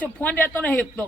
છે, ફોન રહેતો નહીં એક તો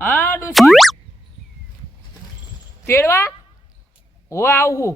હા ડોસી તેડવા? હો, આવું હું.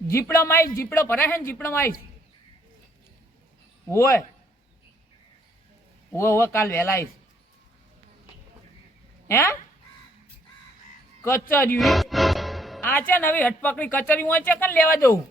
જીપડો માઈ જીપડો ભરાય છે ને જીપડો માઈ ઓય ઓ ઓ કાલ વહેલા આવીશ. હે? કચરિયું આ છે નવી હટપકડી કચરી હું છે કે લેવા જવું?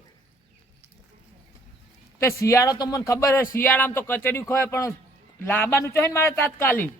તે શિયાળો તો મને ખબર છે, શિયાળામાં તો કચેરી ખવાય, પણ લાવવાનું છે ને મારે તાત્કાલિક?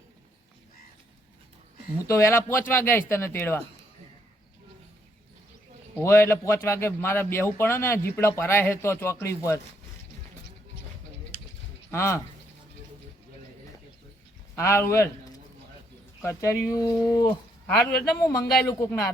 હું તો વહેલા પહોંચવા ગઈશ તને તેડવા. હોય એટલે પાંચ વાગે મારે બેહવું પડે ને, જીપડા ભરાય છે તો ચોકડી ઉપર. હા. સારું વેલ કચરિયું હારું એટલે હું મંગાવેલું કોક ના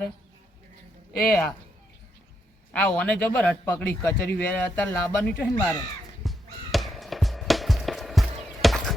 એ હા. આ ઓને જબર હટ પકડી, કચરી અત્યારે લાવવાનું છે ને મારે.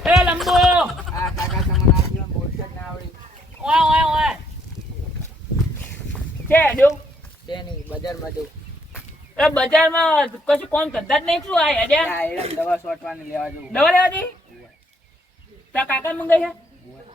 એ લંબો આ કાકા તમને આવડી ઓય ઓય ઓય. છે જો. છે નહીં બજારમાં જવું એ બજારમાં કશું કોમ કરતા જ નહીં શું? આ હેડ્યા આ દવા સોટવાની લેવા જવું દવા તા કાકા મંગાઈ છે?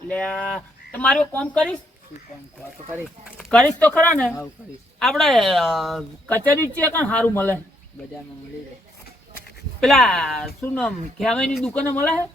લે આ, તો કોમ કરીશ. કરીશ તો ખરા ને. આપણે કચેરી છે કાં સારું મળે? બજારમાં મળી રહે પેલા શું નામ ખેવાની દુકાને મળે છે?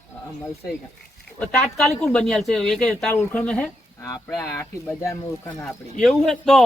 તાત્કાલિક કોણ બની છે? એ કે તાર ઓળખાણ હે? આપણે આખી બજારમાં ઓળખાણ આપણી. એવું છે તો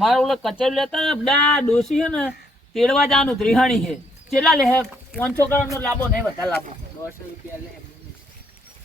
મારે ઓલા કચેરી લેતા બધા ડોસી છે ને તેડવા જવાનું ત્રિહાણી છે કેટલા લે હે? પાંચસો કરોડનો લાભો નહીં વધારે લાભો. દોઢસો રૂપિયા લે.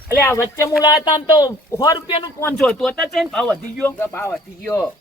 એટલે આ વચ્ચે મુલા હતા ને તો સો રૂપિયાનું પાંચસો હતું અત્યારે છે ને ભાવ વધી ગયો. ભાવ વધી ગયો.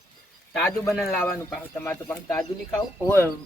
તાજું બનાવીને લાવવાનું ભાવ તમારે તો પણ તાજું નહીં ખાવું. દોશી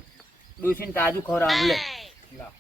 ડોસીને તાજું ખવડાવવાનું લે.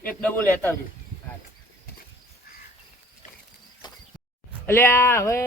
એક ડબ્બો લેતા આવજો. એટલે આ હવે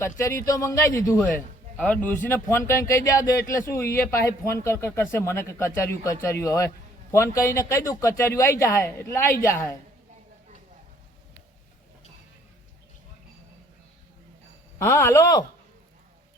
કચેરી તો મંગાવી દીધું હોય હવે ડોશીને ફોન કરીને કહી દેવા દો, એટલે શું એ પાસે ફોન કર કર, કરશે મને કે કચેરીયું કચેરીયું હવે ફોન કરીને કહી દઉં કચેરીયું આવી જાય એટલે આવી જાય હા, હાલો?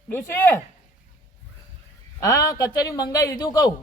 ડોશી? હા, કચેરી મંગાવી દીધું કહું.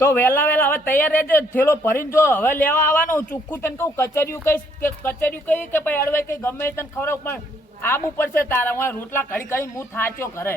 તો વહેલા વહેલા હવે તૈયાર રહેજે. થેલો ભરીને જો હવે લેવા આવવાનું. ચોખ્ખું તને કહું, કચેરીયું કહીશ કે, કચેરીયું કહી કે ભાઈ અડવાઈ કઈ ગમે તને ખબર પણ આબુ પડશે તારા હું રોટલા ઘડી કરી હું થાચ્યો ઘરે.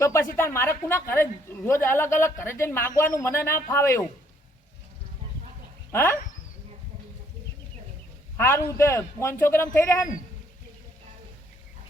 તો પછી તાર મારે કુના ઘરે રોજ અલગ અલગ ઘરે જઈને માગવાનું? મને ના ફાવે એવું. હા? સારું તે, પાંચસો ગ્રામ થઈ રહ્યા ને?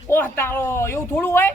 ઓહ, તારો, એવું થોડું હોય?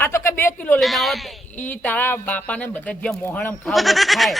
આ તો કે બે કિલો લઈને આવત ઈ તારા બાપાને બધા જે મોહણમ ખાવું ખાય.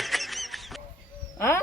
હા?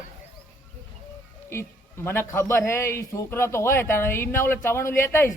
ઈ મને ખબર હે, ઈ છોકરો તો હોય તારે, ઈ ના ઓલે ચવાણું લેતા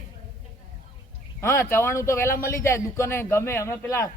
હા, ચવાણું તો વેલા મળી જાય, દુકાને ગમે, અમે પેલા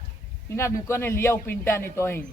એના દુકાને લઈ આવું પિંટા ની તો અહીં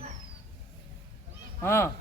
હા.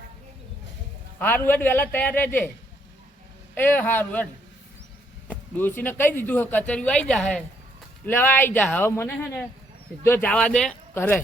સારું હેડ, વેલા તૈયાર રહેજે. એ સારું હેડ. ડોસીને કહી દીધું હે કચેરી આવી જાય લેવા આવી જાય હવે મને હે ને સીધો જવા દે ઘરે.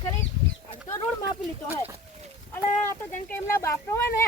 કરી અડધો રોડ માપી લીધો હે. અને આ તો જેમ કે એમના બાપનો હોય ને,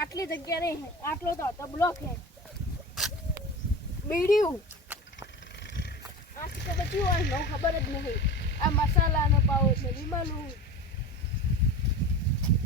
આટલી જગ્યા નહીં આટલો તો હતો બ્લોક હે. બીડ્યું આ તો બચ્યું હોય નો ખબર જ નહીં. આ મસાલાનો પાવ છે વિમાનું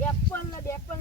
એપલ ને બેપલ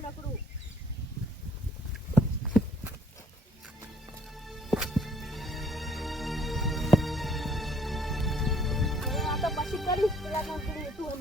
તો પછી કરીશ તું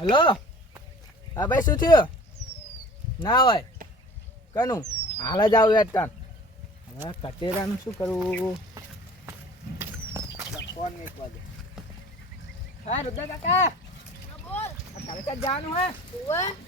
હલો? હા ભાઈ શું થયું? ના હોય. કનું હાલ જ આવું યાર તાન હવે કચેરાનું શું કરવું? ફોન મૂકવા વાગે હા રુદ્ર કાકા. કાલકા જવાનું હે?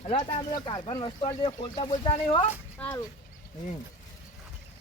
હલો તમે પેલો કારભાન વસ્તુ ખોલતા બોલતા નહીં હો. સારું. હમ.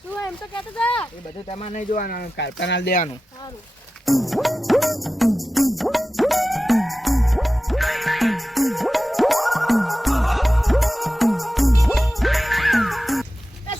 શું એમ તો કેતો હતા એ બધું તમારે નહીં જોવાનું કાર્બન હાલ દેવાનું. સારું. એ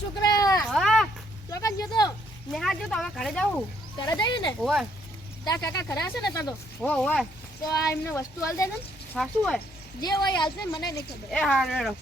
છોકરા! હા? ચોકન જો તો? નેહા જો તો હવે ઘરે જાવું ઘરે જઈએ ને? ઓય તારા કાકા ઘરે હશે ને તાર તો? હો હોય. તો આ એમને વસ્તુ હાલ દે ને. હા હોય? જે હોય હાલશે મને નહીં ખબર. એ હા રેડો.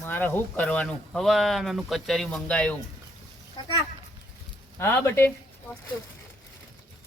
મારે શું કરવાનું? હવાનાનું કચેરી મંગાયું. કાકા હા બટે.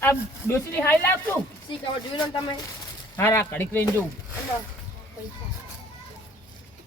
આ ડોસીની હાઈ લાગશું? શી ખબર જોઈ લો તમે. હારા કડીક લઈને જવું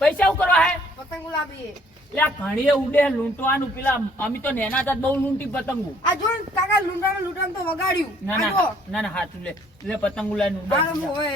પૈસા. કરવા હે? પતંગ ગુલાબી એટલે આ ઘણીએ ઉડે લૂંટવાનું. પેલા અમે તો નેના હતા બહુ લૂંટી પતંગો. આ જો ને કાકા લૂંટાને લૂંટાને તો વગાડ્યું. ના ના. ના ના હાથ લે. લે પતંગ ઉલાઈને આ ઉડાડી હું હવે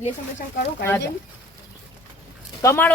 લેસન કરું હા, કમાડ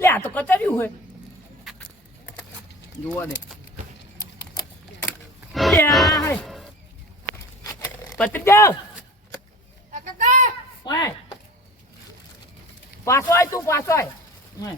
લે આ તો કચર્યું હોય. જોવા દે લે આ હાય. પતરી જાવ ઓય! પાછો આય તું પાછો આય. ઓય.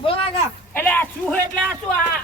બોલો કાકા એટલે આ શું હોય એટલે આ શું આ?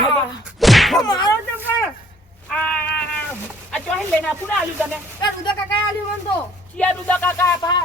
મારો આ આ ચોહી લઈને આપું ને તને? રુદા કાકા આલ્યું મન તો. ચિયા કાકા ભા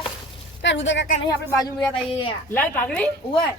એ રુદા કાકા નહીં આપણી બાજુ રહ્યા તા લાલ પાઘડી? ઓય.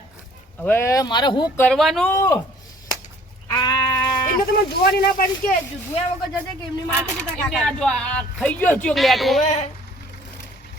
હવે મારે શું કરવાનું? આ એટલે તમે જોવાની ના પાડી કે જોયા વગર જજે કે એમની માથે જતા એને આ જો આ ખાઈ ગયો ચોકલેટ હવે.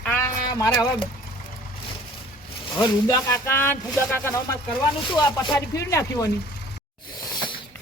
આ મારે હવે હવે રૂંદા કાકા ફૂડા કાકા નો મારે કરવાનું શું? આ પથારી ફીર નાખીવાની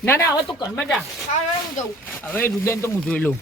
ના ના હવે તું ઘરમાં જા. હા હવે હું જાઉં. હવે રૂદેન તો હું જોઈ લઉં.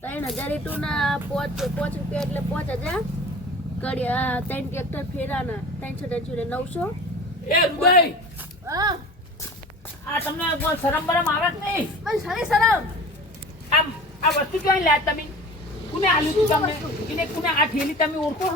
ત્રણ હજાર ઇટુ ના પોચ પોચ રૂપિયા એટલે પોચ હજાર. કડિયા ત્રણ ટ્રેક્ટર ફેરાના ત્રણસો ત્રણસો નવસો. એ ભાઈ હા. આ તમને કોઈ શરમ બરમ આવે કે નહીં? બસ હવે શરમ? આમ આ વસ્તુ ક્યાં લ્યા તમે? કોને આલી તું તમને? એને કોને આ થેલી તમે ઓળખો?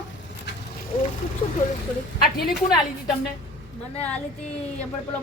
ઓળખું છું થોડી થોડી આ થેલી કોને આલી હતી તમને? મને આલી હતી આપણે પેલો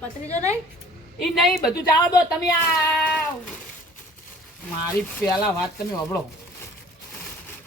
પત્રીજો નહીં? એ નહીં બધું જાવ દો તમે આ મારી પહેલા વાત તમે હબળો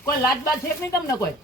કોઈ લાજ બાજ છે કે નહીં તમને કોઈ?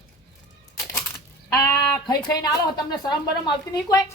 આ ખાઈ ખાઈને આવો તમને શરમ બરમ આવતી નહીં કોઈ?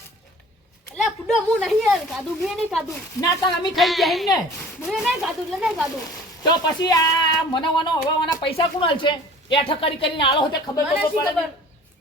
એટલે ફૂડો હું નહીં યાર કાદુ મેં નહીં કાદુ. ના તાર અમે ખાઈ ગયા ને મેં નહીં કાદુ એટલે નહીં કાદુ તો પછી આ મનાવાનો હવાવાના પૈસા કુણાલ છે એઠ કરી કરીને આલો તે ખબર પડે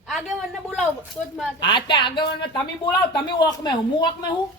આગેવાનને બોલાવો તો જ મારે આ તે આગેવાનને તમે બોલાવો તમે વોક મેં હું હું? વોક મેં હું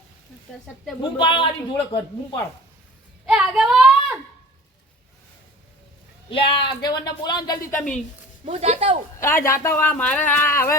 સત્ય બૂમ બોલો. પાડો જોડે કર હું પાડો. એ આગેવાન! લે આગેવાનને બોલાવો જલ્દી તમે. હું જાતા હું આ જાતા આ મારે આ હવે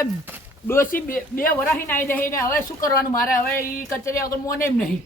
ડોસી બે બે વરાહી નાઈ દે ને હવે શું કરવાનું? મારે હવે એ કચેરી વગર મોને એમ નહીં.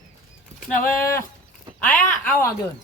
ને હવે આયા આવો આગળ.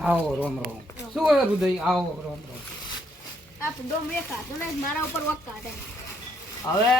આવો રોમ રોમ. શું હોય રુદય આવો રોમ રોમ. આ ફૂડો મેં ખાધો ને મારા ઉપર વક કાઢે. હવે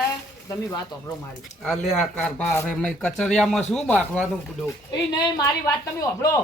તમે વાત સાંભળો મારી. આ લે આ કારભા હવે મેં કચરિયામાં શું બાકવાનું કુડો એ નહીં મારી વાત તમે સાંભળો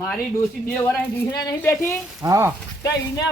મારી ડોસી બે વરાહી દીકરા નહીં બેઠી. હા. તો એને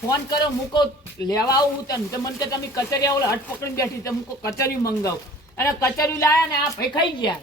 ફોન કર્યો મૂકો લેવા આવું તને? તો મને કે તમે કચેરી આવો હટ પકડીને બેઠી તો મૂકો કચેરી મંગાવ. અને કચેરી લાયા ને આ ભાઈ ખાઈ ગયા.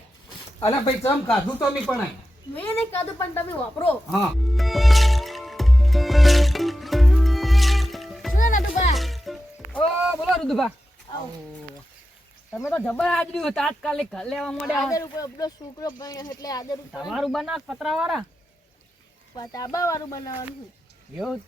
અલે ભાઈ તમ કાધું તો મી પણ મેં નહીં ખાધું પણ તમે વાપરો. હા. ઓ બોલો રુદુભા. આવો. તમે તો જબર હાજરી હોય તાત્કાલિક ઘર લેવા આદર ઉપર આપણો છોકરો એટલે આદર ઉપર. તમારું બનાવ પતરા વાળા પતાબા વાળું બનાવવાનું એવું?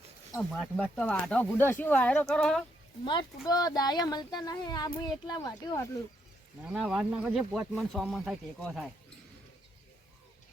માટ બાટ તો વાટો ગુડો શું વાયરો કરો છો? મત ફૂડો દાળિયા મળતા નહીં આ હું એકલા વાટ્યું આટલું. ના ના વાત નાખો છે પોચ મણ સો મણ થાય ટેકો થાય.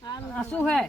આ શું હે?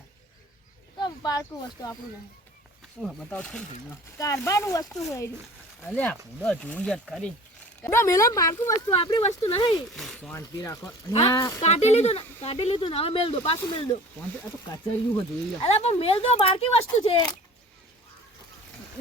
તો પારકું વસ્તુ આપણું નહીં. શું બતાવો કારબાનું વસ્તુ હોય અલે આ ગુડો જોઈએ જ ખરી. આપણો મેલો પારકું વસ્તુ આપણી વસ્તુ નહીં. શાંતિ રાખો. ના કાઢી લીધું ને કાઢી લીધું ને હવે મેલ દો પાછું મેલ દો. આ તો કચરિયું જોઈ લો પણ મેલ દો બારકી વસ્તુ છે.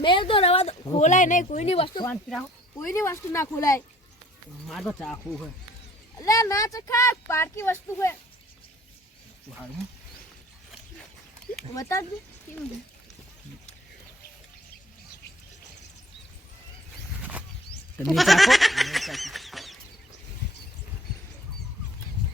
મેલ તો રવા ખોલાય નહીં કોઈની વસ્તુ કોઈની વસ્તુ ના ખોલાય. મારે તો ચાખવું હોય. અલા ના ચખા પારકી વસ્તુ હોય. તમે ચાખો.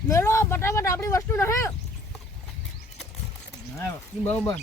મેલો ફટાફટ આપણી વસ્તુ નહીં બરોબર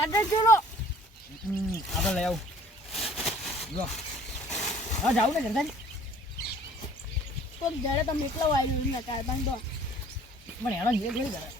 એડ્રેસ જોલો આપણે લઈ આવું. લો હા જાવું ને જલ્દી તો જ્યારે તમે એકલા આવ્યું એમને કારબાન તો પણ એનો જે થઈ જાય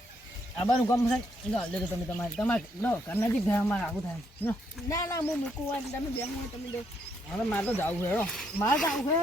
આબાનું કામ થાય. લો લેજો તમે તમારે. તમારે લો ઘર નજીક થાય અમારે આવું થાય. લો ના ના હું મૂકું હોય તમે બે હોય તમે દો હવે મારે તો જવું છે મારે જવું છે.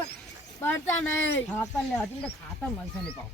પડતા નહીં. ખાતર લેવા એટલે ખાતર મળશે નહીં પાવ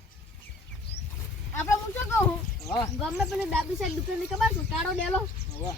આપણે હું શું કહું હા. ગમે પેલી ડાબી સાઈડ દુકાનની ખબર છે કાળો ડેલો.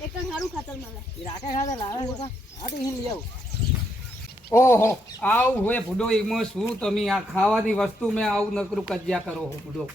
એક સારું ખાતર મળે. એ રાખે ખાતર લાવે હા તો અહીં લઈ આવું. ઓહો આવું હોય ભૂડો એમાં શું તમે આ ખાવાની વસ્તુ મેં આવું નકરું કજ્યા કરો હો ભૂડો?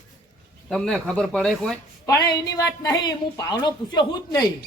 તમને ખબર પડે કોઈ? પણ એની વાત નહીં હું ભાવનો પૂછ્યો હું જ નહીં.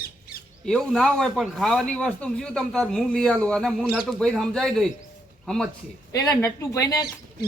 એવું ના હોય પણ ખાવાની વસ્તુ શું તમ તાર હું લઈ આલું અને હું નતું ભાઈ સમજાઈ દઈશ સમજ છે. પેલા નટુભાઈ ને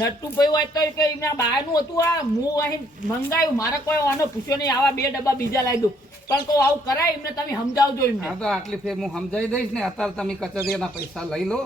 નટુભાઈ હોય તો કે એમના બહારનું હતું આ હું અહીં મંગાયું મારે કોઈ આનો પૂછ્યો નહીં આવા બે ડબ્બા બીજા લાવી દઉં. પણ કહું આવું કરાય એમને તમે સમજાવજો એમને. હા તો આટલી ફેર હું સમજાવી દઈશ ને અત્યારે તમે કચેરીના પૈસા લઈ લો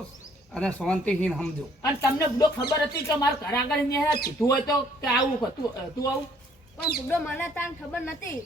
અને શાંતિહીન સમજો. અને તમને બધો ખબર હતી કે મારે ઘર આગળ અહીંયા કીધું હોય તો કે આવું હતું તું આવું? પણ બુડો મને તાન ખબર નથી.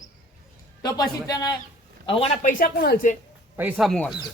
તો પછી તને હવાના પૈસા કોણ હશે પૈસા હું આપજો.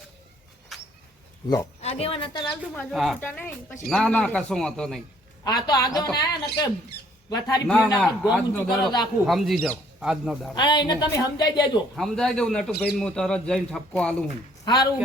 લો. આગેવાન હતા લાલ દઉં માજો છૂટા નહીં પછી ના ના કશું વાંધો નહીં. આ તો આગળ ને આયા ને ના ફેરને ના આખું ગોમ કરો રાખું. સમજી જાવ આજનો દાડો. અને એને તમે સમજાઈ દેજો. સમજાઈ દઉં નટુભાઈ હું તરત જઈને ઠપકો આલું હું. સારું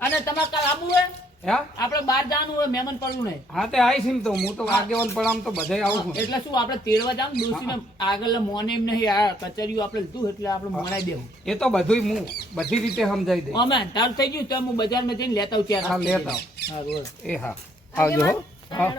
અને તમારે કાલ આવું હોય? હે આપણે બહાર જવાનું હોય મહેમાન પડવું નહીં. હા તે આવીશ એમ તો. હું તો આગેવાન પણ આમ તો બધાય આવું છું. એટલે શું આપણે તેડવા જાવ દોશી આગળ મોને એમ નહીં આ કચેરીઓ આપણે લીધું એટલે આપણે મોણાઈ દેવું. એ તો બધું હું બધી રીતે સમજાવી દઉં અમે અંધારું થઈ ગયું તો હું બજારમાં જઈને લેતા આવું ત્યાં લેતા આવું. એ હા. આવજો હા.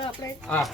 હા.